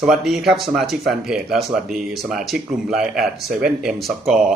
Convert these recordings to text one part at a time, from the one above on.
สวัสดีครับ สมาชิกแฟนเพจและสวัสดีสมาชิกกลุ่ม Line แอด 7M Score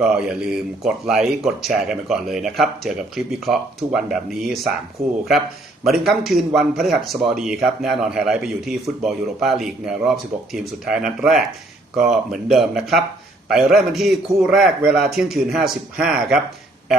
ก็อย่าลืมกดไลค์กดแชร์กันไปก่อนเลยนะครับ เจอกับคลิปวิเคราะห์ทุกวันแบบนี้ 3 คู่ครับ มาถึงค่ำคืนวันพฤหัสบดีครับ แน่นอนไฮไลท์ไปอยู่ที่ฟุตบอลยูโรปาลีกในรอบ 16 ทีมสุดท้ายนัดแรก ก็เหมือนเดิมนะครับ ไปเริ่มกันที่คู่แรกเวลาเที่ยงคืน 55 ครับ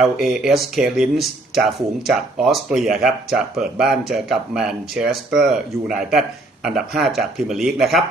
LAS k l i n s จ่าฝูงจากออสเตรียครับจะเปิดบ้านเจอกับแมนเชสเตอร์ยูไนเต็ดอันดับ 5 จากพรีเมียร์ลีกนะครับ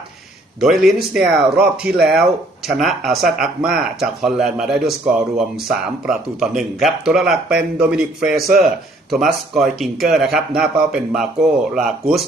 โดยลินส์เนี่ยรอบที่แล้วชนะอาซัดอักมาจากฮอลแลนด์มาได้ด้วยสกอร์รวม 3 ประตูต่อ 1 ครับ ตัวหลักเป็นโดมินิกเฟรเซอร์โทมัสกอยกิงเกอร์นะครับ หน้าเป้าเป็นมาโกลากุส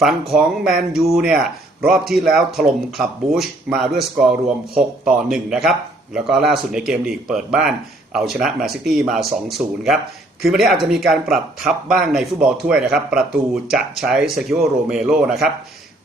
ฝั่งของแมนยูเนี่ยรอบที่แล้วถล่มคลับบูชมาด้วยสกอร์รวม 6 ต่อ 1 นะครับ แล้วก็ล่าสุดในเกมลีกเปิดบ้าน เอาชนะแมนซิตี้มา 2-0 ครับ คือวันนี้อาจจะมีการปรับทับบ้างในฟุตบอลถ้วยนะครับ ประตูจะใช้เซคิโอโรเมโลนะครับ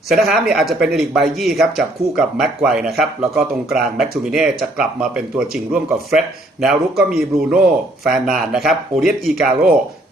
เซนตอร์ฮาร์ฟเนี่ยอาจจะเป็นเอริกไบยี่ครับจับคู่กับแม็กไกวนะครับแล้วก็ตรงกลางแม็กทูมิเน่จะกลับมาเป็นตัวจริงร่วมกับเฟร็ดแนวรุกก็มีบรูโน่แฟนนานนะครับโอเดียสอีกาโร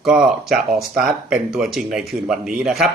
ก็จะออกสตาร์ทเป็นตัวจริงในคืนวันนี้นะครับ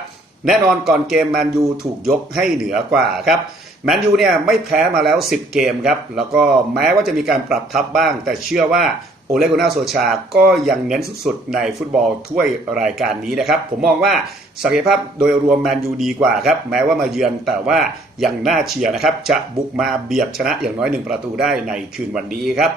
แน่นอนก่อนเกมแมนยูถูกยกให้เหนือกว่าครับแมนยูเนี่ยไม่แพ้มาแล้ว 10 เกมครับ แล้วก็แม้ว่าจะมีการปรับทับบ้าง แต่เชื่อว่าโอเลกุนาโซชา ก็ยังเน้นสุดๆ ในฟุตบอลถ้วยรายการนี้นะครับ ผมมองว่าศักยภาพโดยรวมแมนยูดีกว่าครับ แม้ว่ามาเยือนแต่ว่ายังน่าเชียร์นะครับ จะบุกมาเบียดชนะอย่างน้อยหนึ่งประตูได้ในคืนวันนี้ครับ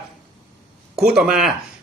คู่ต่อมา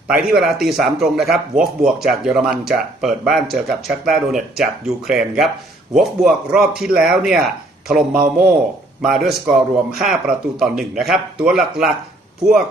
ไปที่เวลาตีสามตรงนะครับวอฟบวกจากเยอรมันจะเปิดบ้านเจอกับชักตาโดเนตจากยูเครนครับ วอฟบวกรอบที่แล้วเนี่ยถล่มเมาโมมาด้วยสกอร์รวม 5 ประตูต่อหนึ่งนะครับ ตัวหลักๆ พวก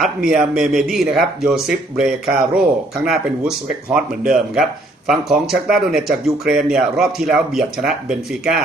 อัตเมียเมเมดี้นะครับโยซิฟเบรคาโรข้างหน้าเป็นวูดสเวกฮอตเหมือนเดิมครับฝั่งของชักตาโดเนตจากยูเครนเนี่ยรอบที่แล้วเบียดชนะเบนฟิก้า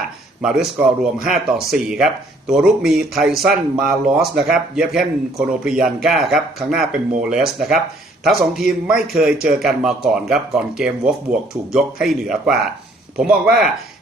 มาด้วยสกอร์รวม 5 ต่อ 4 ครับ ตัวรุกมีไทซันมาลอสนะครับเยเพนโคโนปริยันก้าครับข้างหน้าเป็นโมเลสนะครับทั้งสองทีมไม่เคยเจอกันมาก่อนครับ ก่อนเกมวอฟบวกถูกยกให้เหนือกว่า ผมมองว่า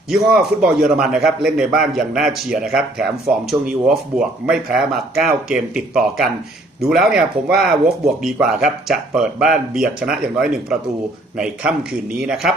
ยี่ห้อฟุตบอลเยอรมันนะครับ เล่นในบ้านอย่างน่าเชียร์นะครับ แถมฟอร์มช่วงนี้วอฟบวก ไม่แพ้มา 9 เกมติดต่อกัน ดูแล้วเนี่ยผมว่าวอฟบวกดีกว่าครับ จะเปิดบ้านเบียดชนะอย่างน้อย 1 ประตูในค่ำคืนนี้นะครับ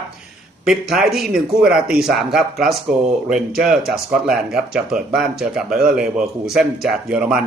ปิดท้ายที่หนึ่งคู่เวลาตีสามครับกลาสโกเรนเจอร์จากสกอตแลนด์ครับ จะเปิดบ้านเจอกับไบเออร์เลเวอร์คูเซนจากเยอรมัน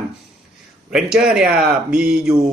เรนเจอร์เนี่ยมีอยู่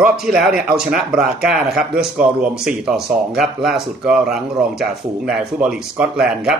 รอบที่แล้วเนี่ยเอาชนะบราก้านะครับด้วยสกอร์รวม 4 ต่อ 2 ครับ ล่าสุดก็รั้งรองจากฝูงในฟุตบอลลีกสกอตแลนด์ครับ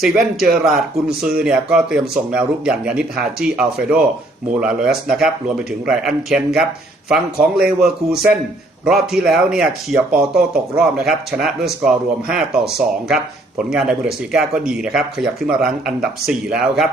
ซีเว่นเจอราดกุนซือเนี่ยก็เตรียมส่งแนวรุกอย่างยานิดฮาจีอัลเฟโดโมลาเลสนะครับรวมไปถึงไรอันเคนครับฝั่งของเลเวอร์คูเซนรอบที่แล้วเนี่ยเขียปอโต้ตกรอบนะครับชนะด้วยสกอร์รวม 5 ต่อ 2 ครับ ผลงานในบูเดสติก้าก็ดีนะครับ ขยับขึ้นมารั้งอันดับ 4 แล้วครับ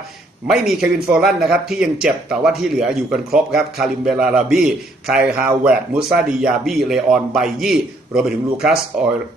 ไม่มีเควินโฟลันนะครับที่ยังเจ็บแต่ว่าที่เหลืออยู่กันครบครับ คาริมเบลาราบีไคฮาวเวดมุซาดิยาบีเลออนไบยี่รวมไปถึงลูคัส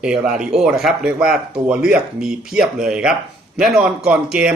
เอราดิโอนะครับ เรียกว่าตัวเลือกมีเพียบเลยครับ แน่นอนก่อนเกม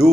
ดู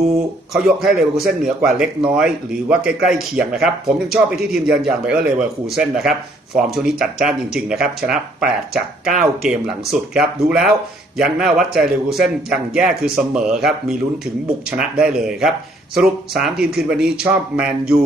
เขายกให้เลเวอร์คูเซนเหนือกว่าเล็กน้อย หรือว่าใกล้ๆเคียงนะครับ ผมยังชอบไปที่ทีมเยือนอย่างไบเออร์เลเวอร์คูเซนนะครับ ฟอร์มช่วงนี้จัดจ้านจริงๆนะครับ ชนะ 8 จาก 9 เกมหลังสุดครับ ดูแล้วยังน่าวัดใจเลเวอร์คูเซนอย่างแย่คือเสมอครับ มีลุ้นถึงบุกชนะได้เลยครับ สรุป 3 ทีมคืนวันนี้ชอบแมนยู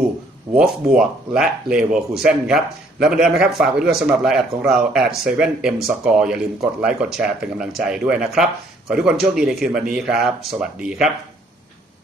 วอฟบวกและเลเวอร์คูเซนครับและเหมือนเดิมนะครับ ฝากไว้ด้วยสำหรับไลน์แอดของเราแอด 7M Score อย่าลืมกดไลค์กดแชร์เป็นกำลังใจด้วยนะครับ ขอทุกคนโชคดีในคืนวันนี้ครับ สวัสดีครับ